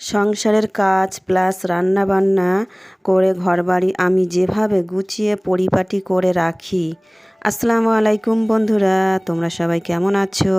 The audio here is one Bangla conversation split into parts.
সংসারের কাজ প্লাস রান্নাবান্না করে ঘরবাড়ি আমি যেভাবে গুছিয়ে পরিপাটি করে রাখি। আসসালামু আলাইকুম বন্ধুরা, তোমরা সবাই কেমন আছো?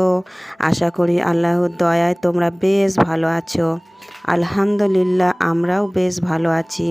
আশা করি আল্লাহর দয়ায় তোমরা বেশ ভালো আছো। আলহামদুলিল্লাহ, আমরাও বেশ ভালো আছি।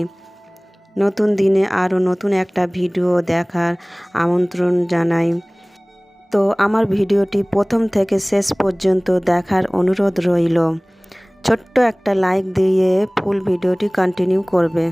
নতুন দিনে আরও নতুন একটা ভিডিও দেখার আমন্ত্রণ জানাই। তো আমার ভিডিওটি প্রথম থেকে শেষ পর্যন্ত দেখার অনুরোধ রইল। ছোট্ট একটা লাইক দিয়ে ফুল ভিডিওটি কন্টিনিউ করবে।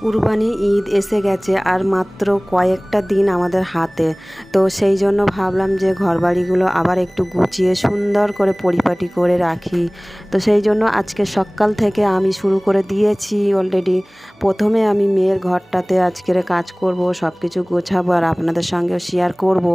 কুরবানি ঈদ এসে গেছে আর মাত্র কয়েকটা দিন আমাদের হাতে। তো সেই জন্য ভাবলাম যে ঘরবাড়িগুলো আবার একটু গুছিয়ে সুন্দর করে পরিপাটি করে রাখি। তো সেই জন্য আজকে সকাল থেকে আমি শুরু করে দিয়েছি অলরেডি প্রথমে আমি মেয়ের ঘরটাতে আজকের কাজ করব সব কিছু গোছাবো আর আপনাদের সঙ্গেও শেয়ার করব।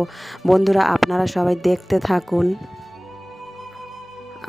বন্ধুরা, আপনারা সবাই দেখতে থাকুন।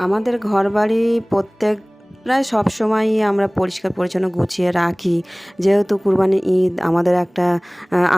আমাদের ঘর বাড়ি প্রত্যেক, প্রায় সব সময়ই আমরা পরিষ্কার পরিচ্ছন্ন গুছিয়ে রাখি। যেহেতু কুরবানি ঈদ, আমাদের একটা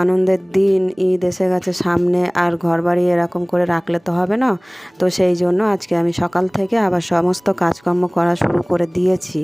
আনন্দের দিন, ঈদ এসে গেছে সামনে, আর ঘর বাড়ি এরকম করে রাখলে তো হবে না। তো সেই জন্য আজকে আমি সকাল থেকে আবার সমস্ত কাজকর্ম করা শুরু করে দিয়েছি।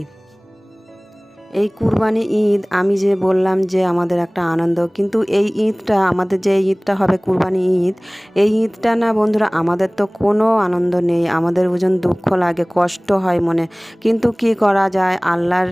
এই কুরবানি ঈদ, আমি যে বললাম যে আমাদের একটা আনন্দ, কিন্তু এই ঈদটা, আমাদের যে ঈদটা হবে কুরবানি ঈদ, এই ঈদটা না বন্ধুরা, আমাদের তো কোনো আনন্দ নেই, আমাদের ওজন দুঃখ লাগে, কষ্ট হয় মনে, কিন্তু কি করা যায়? আল্লাহর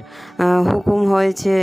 হুকুম হয়েছে,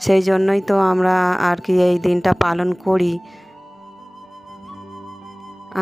সেই জন্যই তো আমরা আর কি এই দিনটা পালন করি।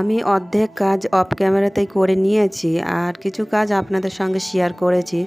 আমি অর্ধেক কাজ অফ ক্যামেরাতেই করে নিয়েছি, আর কিছু কাজ আপনাদের সঙ্গে শেয়ার করেছি।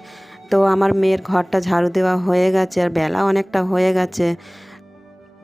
তো আমার মেয়ের ঘরটা ঝাড়ু দেওয়া হয়ে গেছে আর বেলা অনেকটা হয়ে গেছে।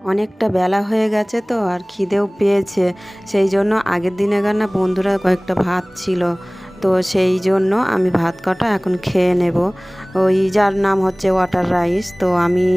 অনেকটা বেলা হয়ে গেছে তো আর খিদেও পেয়েছে। সেই জন্য আগের দিনে না বন্ধুরা কয়েকটা ভাত ছিল। তো সেই জন্য আমি ভাত কটা এখন খেয়ে নেব। ওই যার নাম হচ্ছে ওয়াটার রাইস। তো আমি,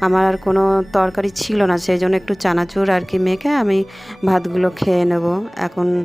আমার আর কোনো তরকারি ছিল না। সেই জন্য একটু চানাচুর আর কি মেখে আমি ভাতগুলো খেয়ে নেব। এখন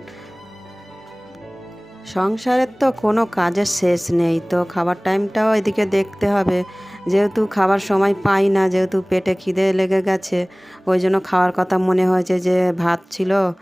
সংসারের তো কোনো কাজের শেষ নেই, তো খাবার টাইমটাও এদিকে দেখতে হবে। যেহেতু খাবার সময় পাই না, যেহেতু পেটে খিদে লেগে গেছে, ওই জন্য খাওয়ার কথা মনে হয়েছে যে ভাত ছিল,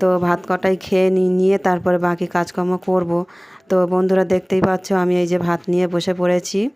তো ভাত কটাই খেয়ে নিই নিয়ে তারপরে বাকি কাজকর্ম করব। তো বন্ধুরা দেখতেই পাচ্ছ, আমি এই যে ভাত নিয়ে বসে পড়েছি,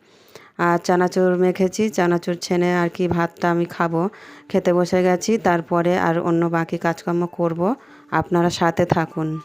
আর চানাচুর মেখেছি, চানাচুর ছেনে আর কি ভাতটা আমি খাব। খেতে বসে গেছি, তারপরে আর অন্য বাকি কাজকর্ম করব। আপনারা সাথে থাকুন।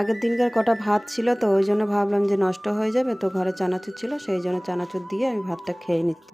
আগের দিনকার কটা ভাত ছিল তো ওই জন্য ভাবলাম যে নষ্ট হয়ে যাবে, তো ঘরে চানাচুর ছিল, সেই জন্য চানাচুর দিয়ে আমি ভাতটা খেয়ে নিচ্ছি।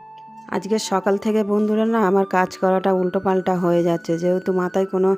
আজকে সকাল থেকে বন্ধুরা না আমার কাজ করাটা উল্টো পাল্টা হয়ে যাচ্ছে, যেহেতু মাথায় কোনো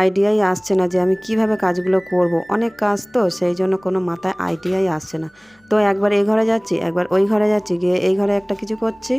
আইডিয়াই আসছে না যে আমি কীভাবে কাজগুলো করব। অনেক কাজ তো, সেই জন্য কোনো মাথায় আইডিয়াই আসছে না। তো একবার এই ঘরে যাচ্ছি, একবার ওই ঘরে যাচ্ছি, গিয়ে এই ঘরে একটা কিছু করছি,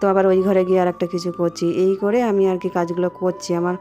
তো আবার ওই ঘরে গিয়ে আর একটা কিছু করছি। এই করে আমি আর কি কাজগুলো করছি। আমার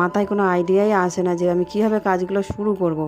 মাথায় কোনো আইডিয়াই আসে না যে আমি কীভাবে কাজগুলো শুরু করব।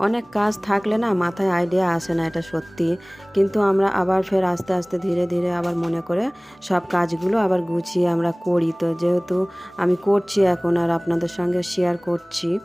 অনেক কাজ থাকলে না মাথায় আইডিয়া আসে না এটা সত্যি। কিন্তু আমরা আবার ফের আস্তে আস্তে ধীরে ধীরে আবার মনে করে সব কাজগুলো আবার গুছিয়ে আমরা করি। তো যেহেতু আমি করছি এখন আর আপনাদের সঙ্গে শেয়ার করছি,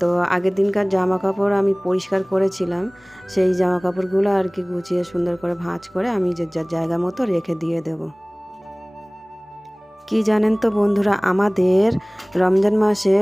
তো আগের দিনকার জামা কাপড় আমি পরিষ্কার করেছিলাম। সেই জামা কাপড়গুলো আর কি গুছিয়ে সুন্দর করে ভাঁজ করে আমি যে জায়গা মতো রেখে দিয়ে দেবো। কি জানেন তো বন্ধুরা, আমাদের রমজান মাসে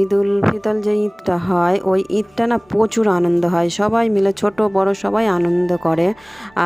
ঈদ উল ফিতর যে ঈদটা হয়, ওই ঈদটা না প্রচুর আনন্দ হয়। সবাই মিলে, ছোট, বড়, সবাই আনন্দ করে।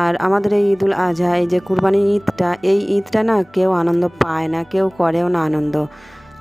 আর আমাদের এই ঈদ উল আজহা এই যে কুরবানি ঈদটা, এই ঈদটা না কেউ আনন্দ পায় না, কেউ করেও না আনন্দ।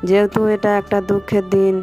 যেহেতু এটা একটা দুঃখের দিন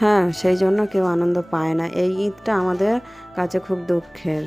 হ্যাঁ সেই জন্য কেউ আনন্দ পায় না। এই ঈদটা আমাদের কাছে খুব দুঃখের।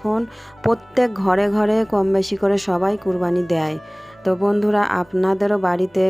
এখন প্রত্যেক ঘরে ঘরে কম বেশি করে সবাই কুরবানি দেয়। তো বন্ধুরা, আপনাদেরও বাড়িতে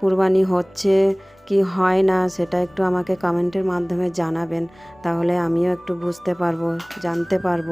কুরবানি হচ্ছে কি হয় না, সেটা একটু আমাকে কমেন্টের মাধ্যমে জানাবেন। তাহলে আমিও একটু বুঝতে পারব, জানতে পারব।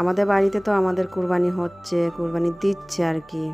আমাদের বাড়িতে তো আমাদের কুরবানি হচ্ছে, কুরবানি দিচ্ছে আর কি।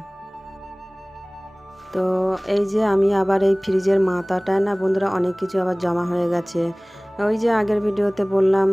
তো এই যে আমি আবার এই ফ্রিজের মাথাটায় না বন্ধুরা, অনেক কিছু আবার জমা হয়ে গেছে। ওই যে আগের ভিডিওতে বললাম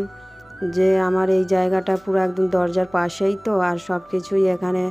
যে আমার এই জায়গাটা পুরো একদম দরজার পাশেই তো, আর সব কিছুই এখানে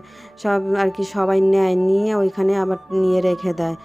সব আর কি সবাই নেয় নিয়ে ওইখানে আবার নিয়ে রেখে দেয়।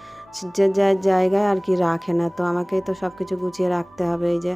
যে যা জায়গায় আর কি রাখে না, তো আমাকেই তো সব কিছু গুছিয়ে রাখতে হবে। এই যে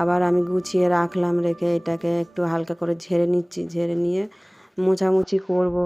আবার আমি গুছিয়ে রাখলাম রেখে এটাকে একটু হালকা করে ঝেড়ে নিচ্ছি, ঝেড়ে নিয়ে মোছামুছি করব।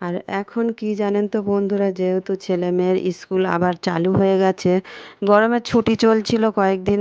আর এখন কি জানেন তো বন্ধুরা, যেহেতু ছেলে মেয়ের স্কুল আবার চালু হয়ে গেছে গরমের ছুটি চলছিল কয়েকদিন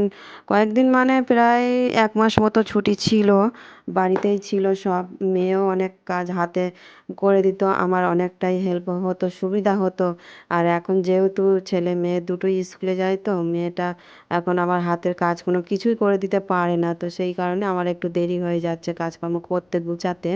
কয়েকদিন মানে প্রায় এক মাস মতো ছুটি ছিল, বাড়িতেই ছিল সব, মেয়েও অনেক কাজ হাতে করে দিত, আমার অনেকটাই হেল্প হতো, সুবিধা হতো, আর এখন যেহেতু ছেলে মেয়ে দুটোই স্কুলে যায় তো, মেয়েটা এখন আমার হাতের কাজ কোনো কিছুই করে দিতে পারে না, তো সেই কারণে আমার একটু দেরি হয়ে যাচ্ছে কাজকর্ম করতে গুছাতে।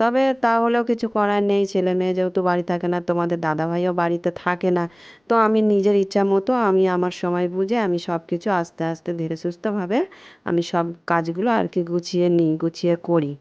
তবে তাহলেও কিছু করার নেই, ছেলে মেয়ে যেহেতু বাড়ি থাকে না, তোমাদের দাদা দাদাভাইও বাড়িতে থাকে না। তো আমি নিজের ইচ্ছা মতো আমি আমার সময় বুঝে আমি সব কিছু আস্তে আস্তে ধীরে সুস্থভাবে আমি সব কাজগুলো আর কি গুছিয়ে নিই, গুছিয়ে করি।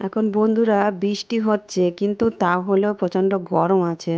এখন বন্ধুরা বৃষ্টি হচ্ছে, কিন্তু তা হলেও প্রচণ্ড গরম আছে।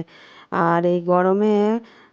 আর এই গরমে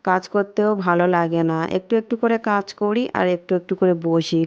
কাজ করতেও ভালো লাগে না। একটু একটু করে কাজ করি আর একটু একটু করে বসি।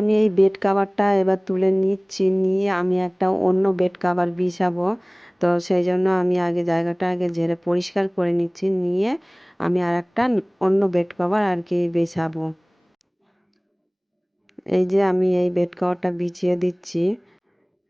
আমি এই বেড কাভারটা এবার তুলে নিচ্ছি, নিয়ে আমি একটা অন্য বেড কাভার বিছাবো। তো সেই জন্য আমি আগে জায়গাটা আগে ঝেড়ে পরিষ্কার করে নিচ্ছি, নিয়ে আমি আর একটা অন্য বেড কভার আর কি বিছাবো। এই যে আমি এই বেড কভারটা বিছিয়ে দিচ্ছি।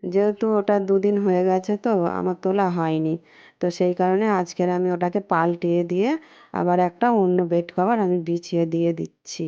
যেহেতু ওটা দুদিন হয়ে গেছে তো, আমার তোলা হয়নি। তো সেই কারণে আজকের আমি ওটাকে পাল্টিয়ে দিয়ে আবার একটা অন্য বেড কভার আমি বিছিয়ে দিয়ে দিচ্ছি।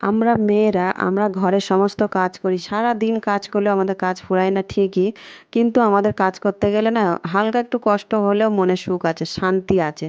আমরা মেয়েরা, আমরা ঘরের সমস্ত কাজ করি। সারা দিন কাজ করলেও আমাদের কাজ ফুরায় না ঠিকই, কিন্তু আমাদের কাজ করতে গেলে না হালকা একটু কষ্ট হলেও মনে সুখ আছে, শান্তি আছে।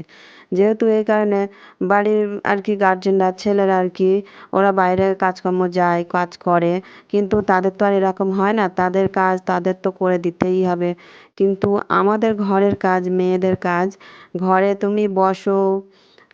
যেহেতু এই কারণে বাড়ির আর কি গার্জেনরা ছেলেরা আর কি, ওরা বাইরে কাজকর্ম যায়, কাজ করে, কিন্তু তাদের তো আর এরকম হয় না, তাদের কাজ তাদের তো করে দিতেই হবে। কিন্তু আমাদের ঘরের কাজ, মেয়েদের কাজ, ঘরে তুমি বসো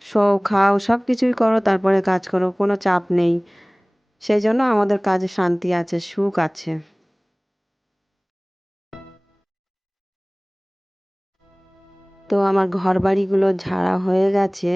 শো, খাও সব কিছুই করো, তারপরে কাজ করো, কোনো চাপ নেই। সেই জন্য আমাদের কাজে শান্তি আছে, সুখ আছে। তো আমার ঘর বাড়িগুলো ঝাড়া হয়ে গেছে,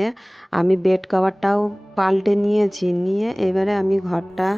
আমি বেড কভারটাও পাল্টে নিয়েছি, নিয়ে এবারে আমি ঘরটা,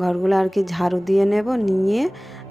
ঘরগুলো আর কি ঝাড়ু দিয়ে নেব, নিয়ে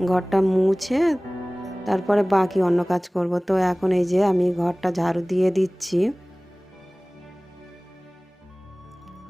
ঘরটা মুছে তারপরে বাকি অন্য কাজ করব। তো এখন এই যে আমি ঘরটা ঝাড়ু দিয়ে দিচ্ছি।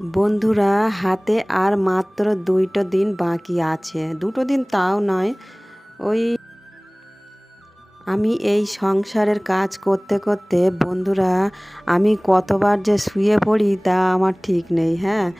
বন্ধুরা, হাতে আর মাত্র দুইটো দিন বাকি আছে। দুটো দিন তাও নয়। ওই আমি এই সংসারের কাজ করতে করতে, বন্ধুরা, আমি কতবার যে শুয়ে পড়ি তা আমার ঠিক নেই হ্যাঁ?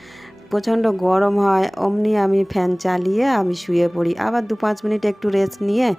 প্রচণ্ড গরম হয়, অমনি আমি ফ্যান চালিয়ে আমি শুয়ে পড়ি। আবার দু পাঁচ মিনিট একটু রেস্ট নিয়ে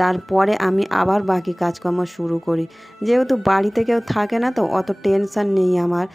তারপরে আমি আবার বাকি কাজকর্ম শুরু করি। যেহেতু বাড়িতে কেউ থাকে না তো অত টেনশান নেই আমার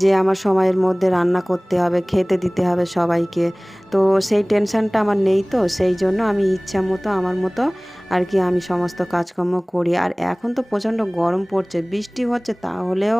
যে আমার সময়ের মধ্যে রান্না করতে হবে, খেতে দিতে হবে সবাইকে। তো সেই টেনশানটা আমার নেই তো, সেই জন্য আমি ইচ্ছা মতো, আমার মতো আর কি আমি সমস্ত কাজকর্ম করি। আর এখন তো প্রচণ্ড গরম পড়ছে, বৃষ্টি হচ্ছে তাহলেও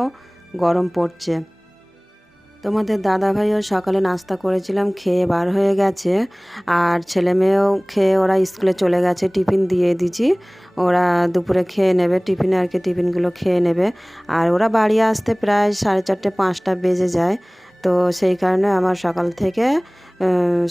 গরম পড়ছে। তোমাদের দাদা ভাইও সকালে নাস্তা করেছিলাম, খেয়ে বার হয়ে গেছে। আর ছেলে মেয়েও খেয়ে ওরা স্কুলে চলে গেছে, টিফিন দিয়ে দিচ্ছি ওরা দুপুরে খেয়ে নেবে, টিফিনে আর কি টিফিনগুলো খেয়ে নেবে। আর ওরা বাড়ি আসতে প্রায় সাড়ে চারটে, পাঁচটা বেজে যায়। তো সেই কারণে আমার সকাল থেকে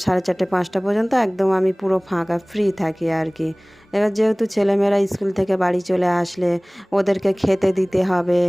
সাড়ে চারটে, পাঁচটা পর্যন্ত একদম আমি পুরো ফাঁকা ফ্রি থাকি আর কি। এবার যেহেতু ছেলেমেয়েরা স্কুল থেকে বাড়ি চলে আসলে, ওদেরকে খেতে দিতে হবে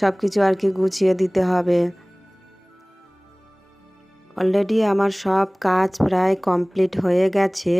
সব কিছু আর কি গুছিয়ে দিতে হবে। অলরেডি আমার সব কাজ প্রায় কমপ্লিট হয়ে গেছে।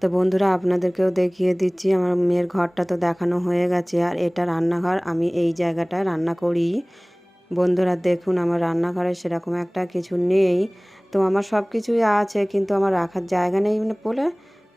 তো বন্ধুরা, আপনাদেরকেও দেখিয়ে দিচ্ছি, আমার মেয়ের ঘরটা তো দেখানো হয়ে গেছে, আর এটা রান্নাঘর, আমি এই জায়গাটায় রান্না করি। বন্ধুরা, দেখুন, আমার রান্নাঘরে সেরকম একটা কিছু নেই। তো আমার সব কিছুই আছে, কিন্তু আমার রাখার জায়গা নেই বলে,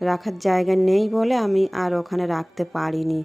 রাখার জায়গা নেই বলে আমি আর ওখানে রাখতে পারিনি।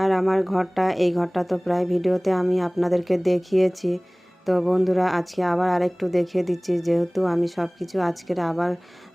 আর আমার ঘরটা, এই ঘরটা তো প্রায় ভিডিওতে আমি আপনাদেরকে দেখিয়েছি। তো বন্ধুরা, আজকে আবার আরেকটু দেখিয়ে দিচ্ছি। যেহেতু আমি সব কিছু আজকের আবার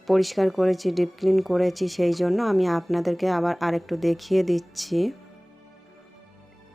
পরিষ্কার করেছি ডিপ ক্লিন করেছি, সেই জন্য আমি আপনাদেরকে আবার আরেকটু দেখিয়ে দিচ্ছি।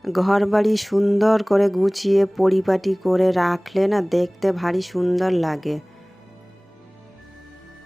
ঘর বাড়ি সুন্দর করে গুছিয়ে পরিপাটি করে রাখলে না দেখতে ভারী সুন্দর লাগে।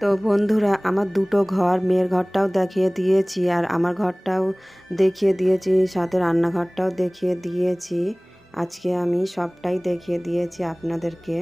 তো বন্ধুরা, আমার দুটো ঘর, মেয়ের ঘরটাও দেখিয়ে দিয়েছি আর আমার ঘরটাও দেখিয়ে দিয়েছি, সাথে রান্নাঘরটাও দেখিয়ে দিয়েছি। আজকে আমি সবটাই দেখিয়ে দিয়েছি আপনাদেরকে।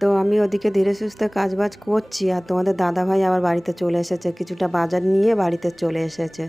তো আমি ওদিকে ধীরে সুস্থে কাজবাজ করছি আর তোমাদের দাদাভাই আবার বাড়িতে চলে এসেছে, কিছুটা বাজার নিয়ে বাড়িতে চলে এসেছে।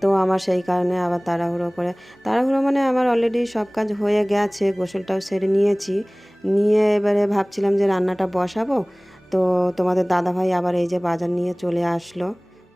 তো আমার সেই কারণে আবার তাড়াহুড়ো করে, তাড়াহুড়ো মানে আমার অলরেডি সব কাজ হয়ে গেছে, গোসলটাও সেরে নিয়েছি। নিয়ে এবারে ভাবছিলাম যে রান্নাটা বসাবো, তো তোমাদের দাদাভাই আবার এই যে বাজার নিয়ে চলে আসলো,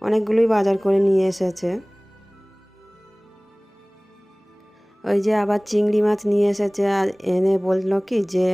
অনেকগুলোই বাজার করে নিয়ে এসেছে। ওই যে আবার চিংড়ি মাছ নিয়ে এসেছে আর এনে বলল কি যে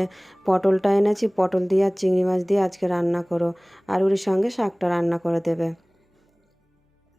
পটলটা এনেছি, পটল দিয়ে আর চিংড়ি মাছ দিয়ে আজকে রান্না করো। আর ওর সঙ্গে শাকটা রান্না করে দেবে।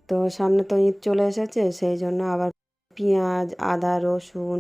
তো সামনে তো ঈদ চলে এসেছে, সেই জন্য আবার পেঁয়াজ, আদা, রসুন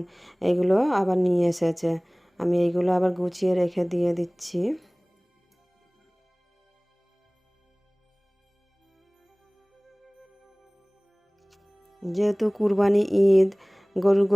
এগুলো আবার নিয়ে এসেছে। আমি এইগুলো আবার গুছিয়ে রেখে দিয়ে দিচ্ছি। যেহেতু কুরবানি ঈদ গরুর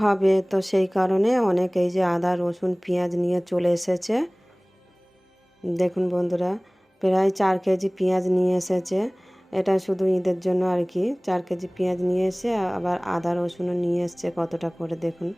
হবে, তো সেই কারণে অনেক এই যে আদা, রসুন, পেঁয়াজ নিয়ে চলে এসেছে। দেখুন বন্ধুরা, প্রায় চার কেজি পেঁয়াজ নিয়ে এসেছে। এটা শুধু ঈদের জন্য আর কি, চার কেজি পেঁয়াজ নিয়ে এসে আবার আদা, রসুনও নিয়ে এসছে, কতটা করে দেখুন।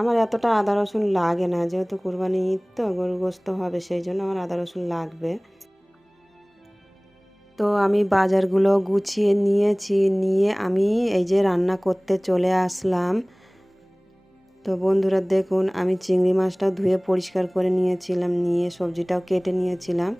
আমার এতটা আদা, রসুন লাগে না, যেহেতু কুরবানি ঈদ, তো গরু গোস্ত হবে, সেই জন্য আমার আদা, রসুন লাগবে। তো আমি বাজারগুলো গুছিয়ে নিয়েছি, নিয়ে আমি এই যে রান্না করতে চলে আসলাম। তো বন্ধুরা দেখুন, আমি চিংড়ি মাছটা ধুয়ে পরিষ্কার করে নিয়েছিলাম, নিয়ে সবজিটাও কেটে নিয়েছিলাম।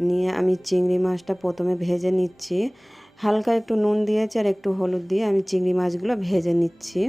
নিয়ে আমি চিংড়ি মাছটা প্রথমে ভেজে নিচ্ছি। হালকা একটু নুন দিয়েছি আর একটু হলুদ দিয়ে আমি চিংড়ি মাছগুলো ভেজে নিচ্ছি।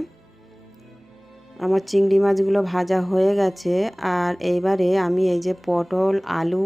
আমার চিংড়ি মাছগুলো ভাজা হয়ে গেছে আর এইবারে আমি এই যে পটল, আলু,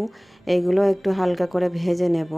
এগুলো একটু হালকা করে ভেজে নেব।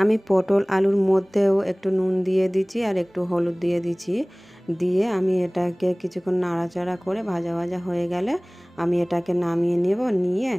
আমি পটল আলুর মধ্যেও একটু নুন দিয়ে দিচ্ছি আর একটু হলুদ দিয়ে দিচ্ছি। দিয়ে আমি এটাকে কিছুক্ষণ নাড়াচাড়া করে ভাজা ভাজা হয়ে গেলে আমি এটাকে নামিয়ে নেব, নিয়ে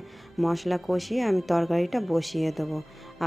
মশলা কষিয়ে আমি তরকারিটা বসিয়ে দেবো।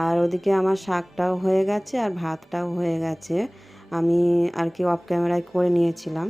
আর ওদিকে আমার শাকটাও হয়ে গেছে আর ভাতটাও হয়ে গেছে। আমি আর কি অফ ক্যামেরায় করে নিয়েছিলাম।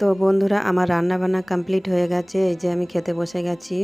তো বন্ধুরা, আমার রান্না বান্না কমপ্লিট হয়ে গেছে। এই যে আমি খেতে বসে গেছি।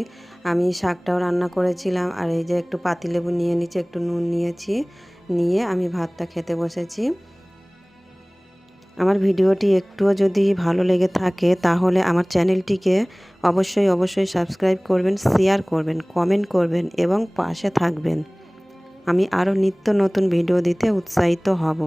আমি শাকটাও রান্না করেছিলাম। আর এই যে একটু পাতিলেবু নিয়ে নিচ্ছি একটু নুন নিয়েছি। নিয়ে আমি ভাতটা খেতে বসেছি। আমার ভিডিওটি একটুও যদি ভালো লেগে থাকে, তাহলে আমার চ্যানেলটিকে অবশ্যই অবশ্যই সাবস্ক্রাইব করবেন শেয়ার করবেন কমেন্ট করবেন এবং পাশে থাকবেন। আমি আরও নিত্য নতুন ভিডিও দিতে উৎসাহিত হব।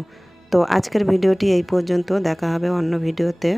তো আজকের ভিডিওটি এই পর্যন্ত। দেখা হবে অন্য ভিডিওতে।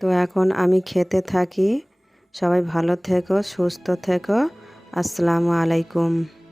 তো এখন আমি খেতে থাকি। সবাই ভালো থেকো সুস্থ থেকো। আসসালামু আলাইকুম।